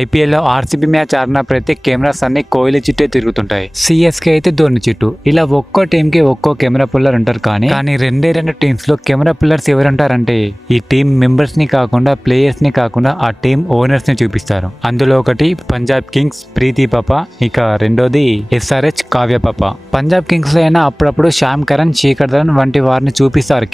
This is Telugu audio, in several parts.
ఐపీఎల్లో ఆర్సీబీ మ్యాచ్ ఆడిన అయితే కెమెరాస్ అన్ని కోహ్లీ చుట్టే తిరుగుతుంటాయి. సిఎస్కే అయితే ధోని చుట్టూ. ఇలా ఒక్కో టీమ్కి ఒక్కో కెమెరా పుల్లర్ ఉంటారు కానీ కానీ రెండే రెండు టీమ్స్లో కెమెరా పుల్లర్స్ ఎవరుంటారంటే ఈ టీం మెంబర్స్ని కాకుండా ప్లేయర్స్ని కాకుండా ఆ టీం ఓనర్స్ని చూపిస్తారు. అందులో ఒకటి పంజాబ్ కింగ్స్ ప్రీతి పాప ఇక రెండోది ఎస్ఆర్హెచ్ కావ్య పాప. పంజాబ్ కింగ్స్లో అయినా అప్పుడప్పుడు శ్యామ్ కరణ్ శేఖర్ ధవన్ వంటి వారిని చూపిస్తారు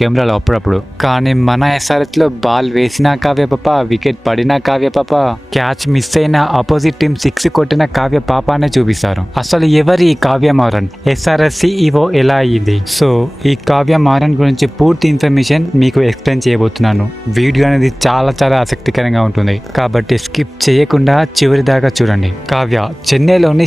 కెమెరాలో అప్పుడప్పుడు. కానీ మన ఎస్ఆర్హెచ్లో బాల్ వేసినా కావ్య పాప వికెట్ పడినా కావ్య పాప క్యాచ్ మిస్ అయిన ఆపోజిట్ టీం సిక్స్ కొట్టిన కావ్య పాపానే చూపిస్తారు. అసలు ఎవరి ఈ కావ్య మారన్? ఎస్ఆర్ఎస్ ఇవో ఎలా అయ్యింది? సో ఈ కావ్య మారన్ గురించి పూర్తి ఇన్ఫర్మేషన్ మీకు ఎక్స్ప్లెయిన్ చేయబోతున్నాను. వీడియో అనేది చాలా చాలా ఆసక్తికరంగా ఉంటుంది. కాబట్టి స్కిప్ చేయకుండా చివరి దాకా చూడండి. కావ్య చెన్నైలోని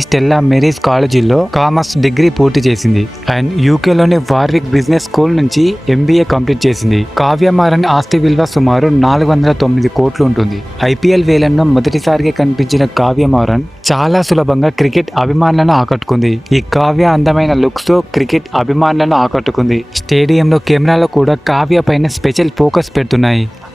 స్టెల్లా మేరీస్ కాలేజీలో కామర్స్ డిగ్రీ పూర్తి చేసింది. అండ్ యూకేలోని వార్విక్ బిజినెస్ స్కూల్ నుంచి ఎంబీఏ కంప్లీట్ చేసింది. కావ్య మారన్ ఆస్తి విలువ సుమారు నాలుగు వందల తొమ్మిది కోట్లు ఉంటుంది. ఐపీఎల్ వేలంలో మొదటిసారిగా కనిపించిన కావ్య మారన్ చాలా సులభంగా క్రికెట్ అభిమానులను ఆకట్టుకుంది. ఈ కావ్య అందమైన లుక్స్తో క్రికెట్ అభిమానులను ఆకట్టుకుంది. స్టేడియంలో కెమెరాలో కూడా కావ్య పైన స్పెషల్ ఫోకస్ పెడుతున్నాయి.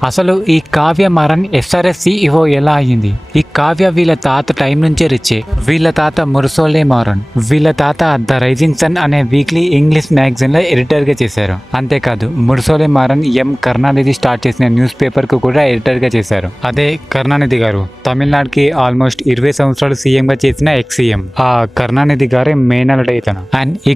అసలు ఈ కావ్య మరణ్ ఎస్ఆర్ఎస్ సిఇఓ ఎలా అయ్యింది? ఈ కావ్య వీళ్ళ తాత టైం నుంచే రిచ్చే వీళ్ళ తాత మురసోలే మారన్. వీళ్ళ తాత ద రైజింగ్ సన్ అనే వీక్లీ ఇంగ్లీష్ మ్యాగజైన్లో ఎడిటర్గా చేశారు. అంతేకాదు మురసోలే మారన్ ఎం కరుణానిధి స్టార్ట్ చేసిన న్యూస్ పేపర్కు కూడా ఎడిటర్గా చేశారు. అదే కరుణానిధి గారు తమిళనాడు తమిళనాడుకి ఆల్మోస్ట్ ఇరవై సంవత్సరాలు సీఎం గా చేసిన ఎక్స్ సీఎం ఆ కరుణానిధి గారి మేనలుడు ఇతను అండ్ ఈ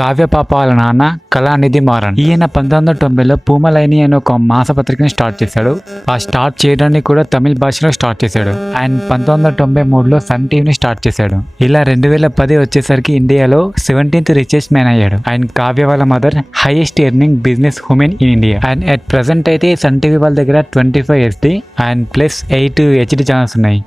కావ్య పాప వాళ్ళ నాన్న కళానిధి మారన్. ఈయన పంతొమ్మిది వందల తొంభైలో పూమలైని అనే ఒక మాసపత్రికను స్టార్ట్ చేశాడు. ఆ స్టార్ట్ చేయడానికి కూడా తమిళ భాషలో స్టార్ట్ చేశాడు. అండ్ పంతొమ్మిది వందల తొంభై మూడులో సన్ టీవీని స్టార్ట్ చేశాడు. ఇలా రెండు వేల పది వచ్చేసరికి ఇండియాలో సెవెంటీన్త్ రిచెస్ట్ మ్యాన్ అయ్యాడు. అండ్ కావ్య వాళ్ళ mother highest earning business women in India. And at present అయితే సన్ టీవీ వాళ్ళ దగ్గర twenty five SD and plus eight HD channels ఉన్నాయి.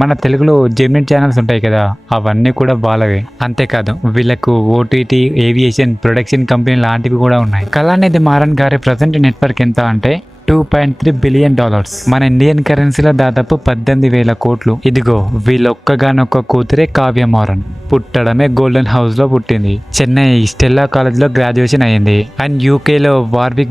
మన తెలుగులో జెమినిట్ ఛానల్స్ ఉంటాయి కదా అవన్నీ కూడా వాళ్ళవే. అంతేకాదు వీళ్ళకు ఓటీటీ ఏవియేషన్ ప్రొడక్షన్ కంపెనీ లాంటివి కూడా ఉన్నాయి. కళానిధి మారన్ గారి ప్రజెంట్ నెట్వర్క్ ఎంత అంటే two point three billion dollars మన ఇండియన్ కరెన్సీలో దాదాపు పద్దెనిమిది వేల కోట్లు. ఇదిగో వీళ్ళొక్కగానొక్క కూతురే కావ్య మోరన్. పుట్టడమే గోల్డెన్ హౌస్లో పుట్టింది. చెన్నై స్టెల్లా కాలేజ్లో గ్రాడ్యుయేషన్ అయ్యింది అండ్ యూకే లో వార్విక్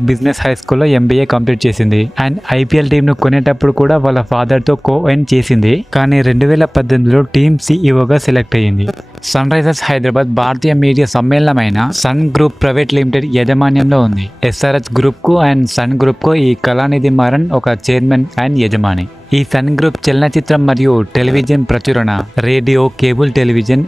బిజినెస్ హై స్కూల్లో ఎంబీఏ కంప్లీట్ చేసింది. అండ్ ఐపీఎల్ టీమ్ను కొనేటప్పుడు కూడా వాళ్ళ ఫాదర్తో కో ఎన్ చేసింది. కానీ రెండు వేల పద్దెనిమిదిలో టీమ్ సిఇఓగా సెలెక్ట్ అయ్యింది. సన్ రైజర్స్ హైదరాబాద్ భారతీయ మీడియా సమ్మేళనమైన సన్ గ్రూప్ ప్రైవేట్ లిమిటెడ్ యాజమాన్యంలో ఉంది. ఎస్ఆర్ఎస్ గ్రూప్కు అండ్ సన్ గ్రూప్కు ఈ కళానిధి మారన్ ఒక చైర్మన్ అండ్ యజమాని. ఈ సన్ గ్రూప్ చలనచిత్రం మరియు టెలివిజన్ ప్రచురణ రేడియో కేబుల్ టెలివిజన్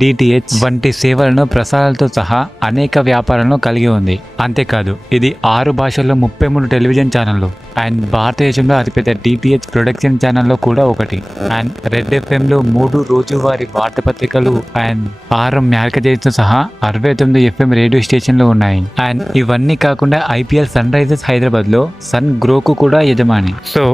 డిటిహెచ్ వంటి సేవలను ప్రసారాలతో సహా అనేక వ్యాపారాలను కలిగి ఉంది. అంతేకాదు ఇది ఆరు భాషల్లో ముప్పై మూడు టెలివిజన్ ఛానళ్ళు అండ్ భారతదేశంలో అతిపెద్ద డిటిహెచ్ ప్రొడక్షన్ ఛానల్లో కూడా ఒకటి. అండ్ రెడ్ ఎఫ్ఎంలో మూడు రోజువారి వార్తాపత్రికలు అండ్ ఆరు మ్యాగజైన్స్ సహా అరవై తొమ్మిది ఎఫ్ఎం రేడియో స్టేషన్లు ఉన్నాయి. అండ్ ఇవన్నీ కాకుండా ఐపీఎల్ సన్ రైజర్స్ హైదరాబాద్లో సన్ గ్రోకు కూడా యజమాని. సో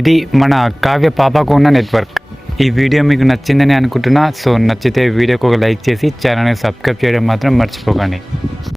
ఇది మన కావ్య పాపకు ఉన్న నెట్వర్క్ ఈ వీడియో మీకు నచ్చిందని అనుకుంటున్నా సో నచ్చితే వీడియోకి ఒక లైక్ చేసి ఛానల్ని సబ్స్క్రైబ్ చేయడం మాత్రం మర్చిపోకండి.